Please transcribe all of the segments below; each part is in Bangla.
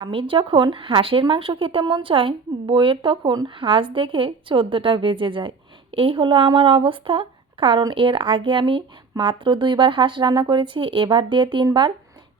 আমির যখন হাঁসের মাংস খেতে মন চায় বইয়ের তখন হাঁস দেখে চোদ্দোটা বেজে যায়। এই হলো আমার অবস্থা, কারণ এর আগে আমি মাত্র দুইবার হাঁস রান্না করেছি, এবার দিয়ে তিনবার।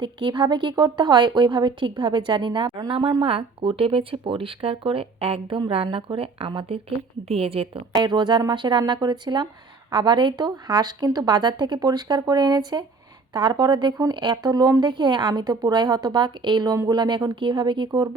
তো কীভাবে কি করতে হয়, ওইভাবে ঠিকভাবে জানি না। কারণ আমার মা কুটে বেছে পরিষ্কার করে, একদম রান্না করে আমাদেরকে দিয়ে যেত। তাই রোজার মাসে রান্না করেছিলাম। আবার এই তো, হাঁস কিন্তু বাজার থেকে পরিষ্কার করে এনেছে। তারপরে দেখুন, এত লোম দেখে আমি তো পুরাই হতবাক। এই লোমগুলো আমি এখন কীভাবে কি করব।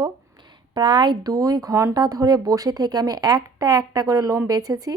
প্রায় দুই ঘণ্টা ধরে বসে থেকে আমি একটা একটা করে লোম বেছেছি।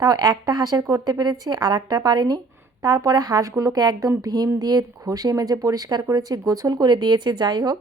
তাও একটা হাঁসের করতে পেরেছি আর একটা পারিনি। তারপরে হাঁসগুলোকে একদম ভীম দিয়ে ঘষে মেজে পরিষ্কার করেছি, গোছল করে দিয়েছি, যাই হোক।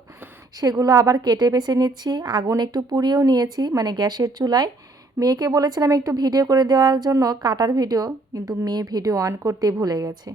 সেগুলো আবার কেটে বেছে নিচ্ছি, আগুন একটু পুড়িয়েও নিয়েছি মানে গ্যাসের চুলায়। মেয়েকে বলেছিলাম একটু ভিডিও করে দেওয়ার জন্য, কাটার ভিডিও, কিন্তু মেয়ে ভিডিও অন করতে ভুলে গেছে।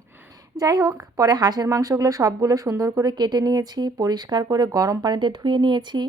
যাই হোক, পরে হাঁসের মাংসগুলো সবগুলো সুন্দর করে কেটে নিয়েছি, পরিষ্কার করে গরম পানিতে ধুয়ে নিয়েছি।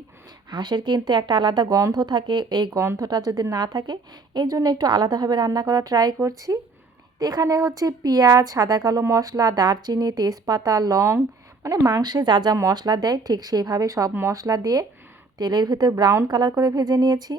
হাঁসের কিন্তু একটা আলাদা গন্ধ থাকে, এই গন্ধটা যদি না থাকে, এই জন্য একটু আলাদাভাবে রান্না করা ট্রাই করছি। তো এখানে হচ্ছে পেঁয়াজ, সাদা কালো মশলা, দারচিনি, তেজপাতা, লং মানে মাংসে যা যা মশলা দেয়, ঠিক সেইভাবে সব মশলা দিয়ে তেলের ভেতর ব্রাউন কালার করে ভেজে নিয়েছি।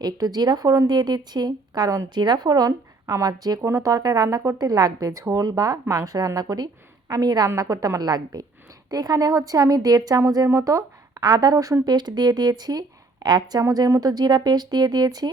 একটু জিরা ফোড়ন দিয়ে দিচ্ছি, কারণ জিরা ফোড়ন আমার যে কোনো তরকারি রান্না করতে লাগবে, ঝোল বা মাংস রান্না করি, আমি রান্না করতে আমার লাগবেই। তো এখানে হচ্ছে আমি দেড় চামচের মতো আদা রসুন পেস্ট দিয়ে দিয়েছি, এক চামচের মতো জিরা পেস্ট দিয়ে দিয়েছি,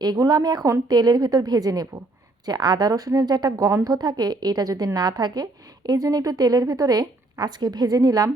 এগুলো আমি এখন তেলের ভিতর ভেজে নেব। যে আদা রসুনের যে একটা গন্ধ থাকে, এটা যদি না থাকে, এই জন্য একটু তেলের ভিতরে আজকে ভেজে নিলাম।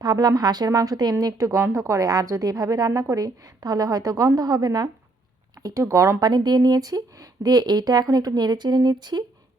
ভাবলাম হাঁসের মাংসতে এমনি একটু গন্ধ করে, আর যদি এভাবে রান্না করি, তাহলে হয়তো গন্ধ হবে না। একটু গরম পানি দিয়ে নিয়েছি। দিয়ে এইটা এখন একটু নেড়ে চেড়ে নিচ্ছি।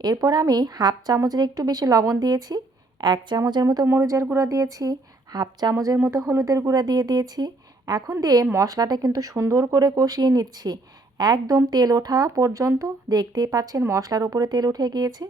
এরপর আমি হাফ চামচের একটু বেশি লবণ দিয়েছি। এক চামচের মতো মরিচের গুঁড়া দিয়েছি। হাফ চামচের মতো হলুদের গুঁড়া দিয়ে দিয়েছি। এখন দিয়ে মশলাটা কিন্তু সুন্দর করে কষিয়ে নিচ্ছি। একদম তেল ওঠা পর্যন্ত দেখতেই পাচ্ছেন মশলার উপরে তেল উঠে গিয়েছে।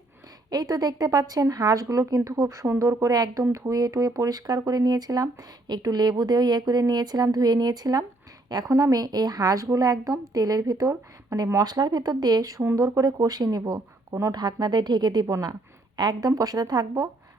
এই তো দেখতে পাচ্ছেন হাঁসগুলো কিন্তু খুব সুন্দর করে একদম ধুয়ে টুয়ে পরিষ্কার করে নিয়েছিলাম। একটু লেবু দিয়েও ইয়ে করে নিয়েছিলাম, ধুয়ে নিয়েছিলাম। এখন আমি এই হাঁসগুলো একদম তেলের ভিতর মানে মশলার ভিতর দিয়ে সুন্দর করে কষিয়ে নিব। কোনো ঢাকনা দিয়ে ঢেকে দিব না। একদম কষাতে থাকব।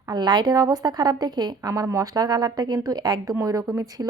আর লাইটের অবস্থা খারাপ দেখে আমার মশলার কালারটা কিন্তু একদম ওই রকমই ছিল।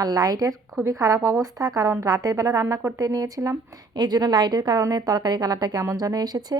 আর লাইটের খুবই খারাপ অবস্থা, কারণ রাতের বেলা রান্না করতে নিয়েছিলাম। এই জন্য লাইটের কারণে তরকারি কালারটা কেমন যেন এসেছে।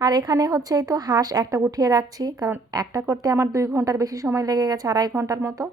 আর এখানে হচ্ছে এই তো হাঁস একটা উঠিয়ে রাখছি, কারণ একটা করতে আমার দুই ঘণ্টার বেশি সময় লেগে গেছে আড়াই ঘণ্টার মতো,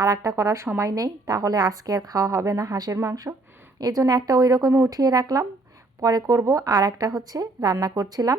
আর একটা করার সময় নেই, তাহলে আজকে আর খাওয়া হবে না হাঁসের মাংস। এই জন্য একটা ওই রকমই উঠিয়ে রাখলাম, পরে করব আর একটা হচ্ছে রান্না করছিলাম।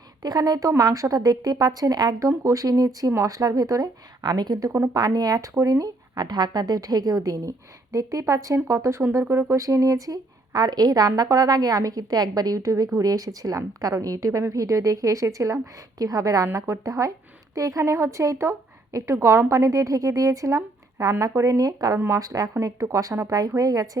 তো এখানে তো মাংসটা দেখতেই পাচ্ছেন, একদম কষিয়ে নিচ্ছি মশলার ভেতরে, আমি কিন্তু কোনো পানি অ্যাড করিনি আর ঢাকনা দিয়ে ঢেকেও দিইনি। দেখতেই পাচ্ছেন কত সুন্দর করে কষিয়ে নিয়েছি। আর এই রান্না করার আগে আমি কিন্তু একবার ইউটিউবে ঘুরে এসেছিলাম। কারণ ইউটিউবে আমি ভিডিও দেখে এসেছিলাম কীভাবে রান্না করতে হয়। তো এখানে হচ্ছে এই তো, একটু গরম পানি দিয়ে ঢেকে দিয়েছিলাম রান্না করে নিয়ে, কারণ মশলা এখন একটু কষানো প্রায় হয়ে গেছে।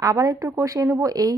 আবার একটু কষিয়ে নেব এই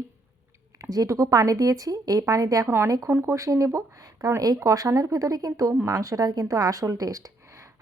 যেটুকু পানি দিয়েছি, এই পানি দিয়ে এখন অনেকক্ষণ কষিয়ে নেব। কারণ এই কষানোর ভেতরে কিন্তু মাংসটার কিন্তু আসল টেস্ট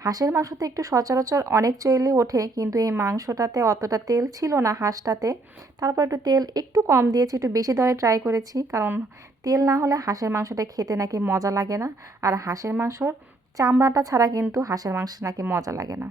হাঁসের মাংসতে একটু সচরাচর অনেক চইলে ওঠে, কিন্তু এই মাংসটাতে অতটা তেল ছিল না হাঁসটাতে। তারপর একটু তেল একটু কম দিয়েছি, একটু বেশি দরে ট্রাই করেছি, কারণ তেল না হলে হাঁসের মাংসটা খেতে নাকি মজা লাগে না। আর হাঁসের মাংসর চামড়াটা ছাড়া কিন্তু হাঁসের মাংস নাকি মজা লাগে না।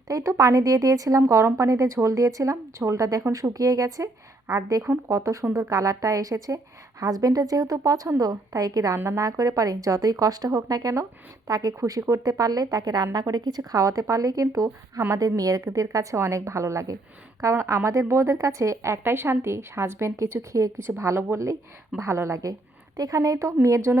তাই তো পানি দিয়ে দিয়েছিলাম, গরম পানিতে ঝোল দিয়েছিলাম। ঝোলটা দেখুন শুকিয়ে গেছে। আর দেখুন কত সুন্দর কালারটা এসেছে। হাজব্যান্ডের যেহেতু পছন্দ, তাই কি রান্না না করে পারি। যতই কষ্ট হোক না কেন, তাকে খুশি করতে পারলে, তাকে রান্না করে কিছু খাওয়াতে পারলে কিন্তু আমাদের মেয়েদের কাছে অনেক ভালো লাগে। কারণ আমাদের বউদের কাছে একটাই শান্তি হাজব্যান্ড কিছু খেয়ে কিছু ভালো বললেই ভালো লাগে। তো এখানেই তো মেয়ের জন্য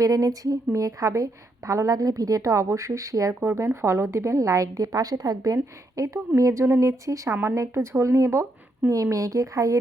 বেড়ে নিয়েছি মেয়ে খাবে। ভালো লাগলে ভিডিওটা অবশ্যই শেয়ার করবেন ফলো দিবেন লাইক দিয়ে পাশে থাকবেন। এই তো মেয়ের জন্য নিচ্ছি। সামান্য একটু ঝোল নেব নিয়ে মেয়েকে খাইয়ে